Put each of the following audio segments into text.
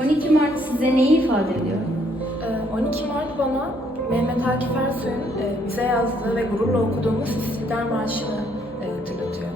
12 Mart size neyi ifade ediyor? Ee, 12 Mart bana Mehmet Akif Ersoy'un e, bize yazdığı ve gururla okuduğumuz İstiklal Marşı'nı e, hatırlatıyor.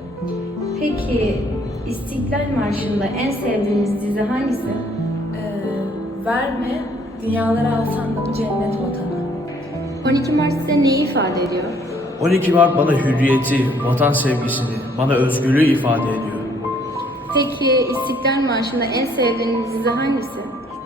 Peki İstiklal Marşı'nda en sevdiğiniz dizi hangisi? Ee, verme, dünyaları alsan da bu cennet vatanı. 12 Mart size neyi ifade ediyor? 12 Mart bana hürriyeti, vatan sevgisini, bana özgürlüğü ifade ediyor. Peki İstiklal Marşı'nda en sevdiğiniz dizi hangisi?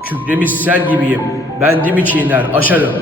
Kükremiz sel gibiyim, bendimi çiğner, aşarım.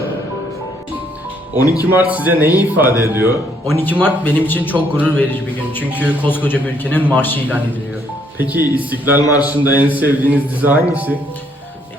12 Mart size neyi ifade ediyor? 12 Mart benim için çok gurur verici bir gün çünkü koskoca bir ülkenin marşı ilan ediliyor. Peki İstiklal Marşı'nda en sevdiğiniz dizi hangisi?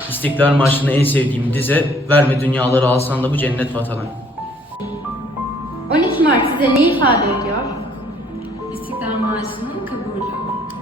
İstiklal Marşı'nda en sevdiğim dize Verme dünyaları alsan da bu cennet vatanı. 12 Mart size neyi ifade ediyor? İstiklal Marşı'nın kabulü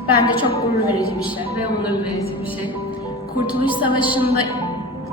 Bence çok gurur verici bir şey. ve onur verici bir şey. Kurtuluş Savaşı'nda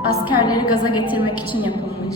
askerleri gaza getirmek için yapılmış.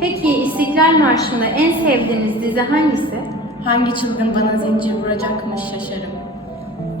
Peki İstiklal Marşı'nda en sevdiğiniz dizi hangisi? Hangi çılgın bana zincir vuracakmış şaşarım.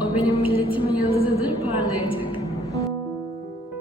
O benim milletimin yıldızıdır parlayacak.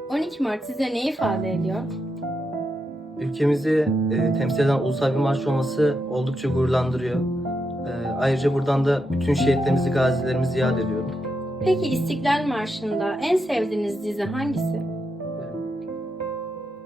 12 Mart size neyi ifade ediyor? Ülkemizi e, temsil eden ulusal bir marş olması oldukça gururlandırıyor. E, ayrıca buradan da bütün şehitlerimizi, gazilerimizi yad ediyorum. Peki İstiklal Marşı'nda en sevdiğiniz dizi hangisi?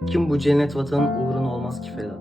Kim bu cennet vatanın uğruna olmaz ki feda?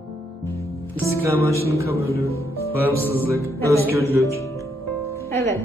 İstiklal Marşı'nın kabulü, bağımsızlık, özgürlük, Evet.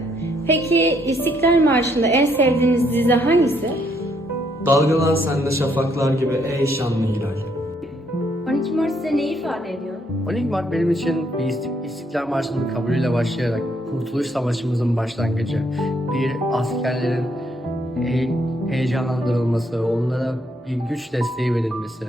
Peki İstiklal Marşı'nda en sevdiğiniz dizi hangisi? dalgalan sende şafaklar gibi ey şanlı hilal. 12 Mart size neyi ifade ediyor? 12 Mart benim için bir istik- İstiklal Marşı'nın kabulüyle başlayarak Kurtuluş Savaşımızın başlangıcı, bir askerlerin he- heyecanlandırılması, onlara bir güç desteği verilmesi,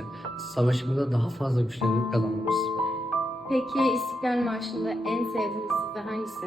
savaşımıza daha fazla güçlenip kazanmamız. Peki İstiklal Marşı'nda en sevdiğiniz dizi hangisi?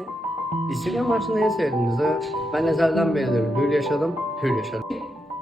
İstiklal Marşı'nı en sevdiğimizde ben ezelden beridir hür yaşadım, hür yaşarım.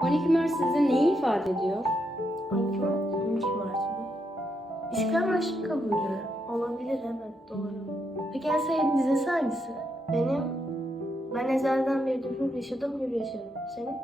12 Mart size neyi ifade ediyor? 12 Mart, 12 Mart mı? İstiklal Marşı'nın kabulü. Olabilir evet doğru. Peki en sevdiğin dizisi hangisi? Benim, ben ezelden beri hür yaşadım, hür yaşarım. Senin?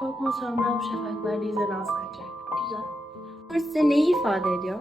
Korkma sönmez bu şafaklarda izlen alsayacak. Güzel. Mart size neyi ifade ediyor?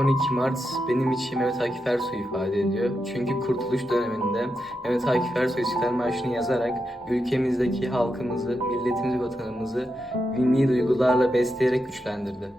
12 Mart benim için Mehmet Akif Ersoy ifade ediyor. Çünkü Kurtuluş döneminde Mehmet Akif Ersoy İstiklal Marşı'nı yazarak ülkemizdeki halkımızı, milletimizi, vatanımızı milli duygularla besleyerek güçlendirdi.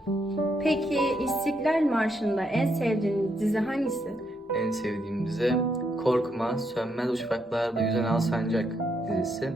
Peki İstiklal Marşı'nda en sevdiğiniz dizi hangisi? En sevdiğim dizi Korkma, Sönmez Uçaklarda Yüzen Al Sancak dizisi.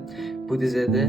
Bu dizide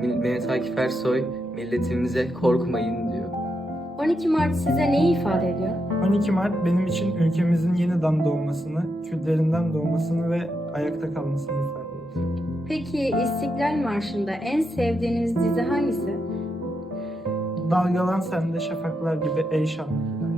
Mil- Mehmet Akif Ersoy milletimize korkmayın diyor. 12 Mart size neyi ifade ediyor? 12 Mart benim için ülkemizin yeniden doğmasını, Kürtlerinden doğmasını ve ayakta kalmasını ifade ediyor. Peki İstiklal Marşı'nda en sevdiğiniz dizi hangisi? Dalgalan sende şafaklar gibi ey şanlı hilal.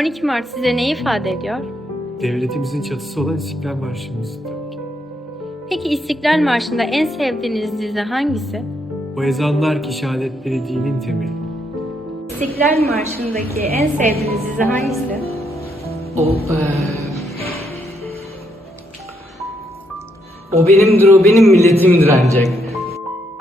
12 Mart size neyi ifade ediyor? Devletimizin çatısı olan İstiklal Marşı'mız. Peki İstiklal Marşı'nda en sevdiğiniz dizi hangisi? O ezanlar ki şehadetleri dinin temeli. İstiklal Marşı'ndaki en sevdiğiniz dizi hangisi? O, o benimdir, o benim milletimdir ancak.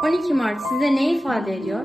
12 Mart size ne ifade ediyor?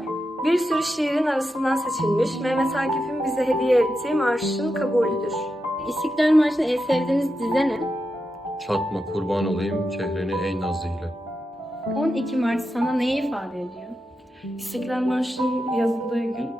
Bir sürü şiirin arasından seçilmiş Mehmet Akif'in bize hediye ettiği marşın kabulüdür. İstiklal Marşı'nda en sevdiğiniz dizi ne? Çatma kurban olayım çehreni ey nazlı hilal. 12 Mart sana neyi ifade ediyor? İstiklal Marşı'nın yazıldığı gün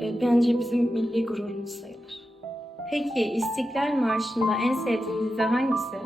e, bence bizim milli gururumuz sayılır. Peki İstiklal Marşı'nda en sevdiğiniz dizi hangisi?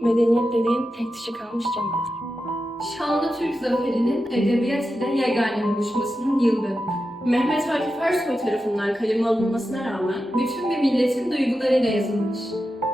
Medeniyet dediğin tek dişi kalmış cemaat. Şanlı Türk zaferinin edebiyat ile yegane buluşmasının yıl dönümü. Mehmet Akif Ersoy tarafından kaleme alınmasına rağmen bütün bir milletin duygularıyla yazılmış.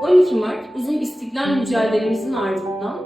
12 Mart bizim istiklal mücadelemizin ardından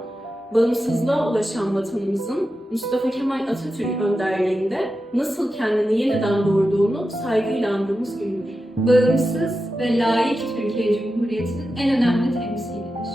bağımsızlığa ulaşan vatanımızın Mustafa Kemal Atatürk önderliğinde nasıl kendini yeniden doğurduğunu saygıyla andığımız gündür. Bağımsız ve layık Türkiye Cumhuriyeti'nin en önemli temsilidir.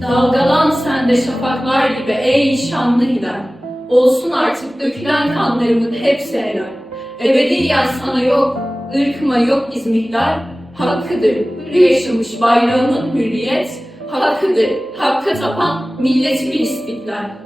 Dalgalan sende şafaklar gibi ey şanlı hilal. Olsun artık dökülen kanlarımın hepsi helal. Ebediyen sana yok, ırkıma yok izmihlal. Hakkıdır hür yaşamış bayrağımın hürriyet. Hakkıdır hakka tapan milletimin istiklal.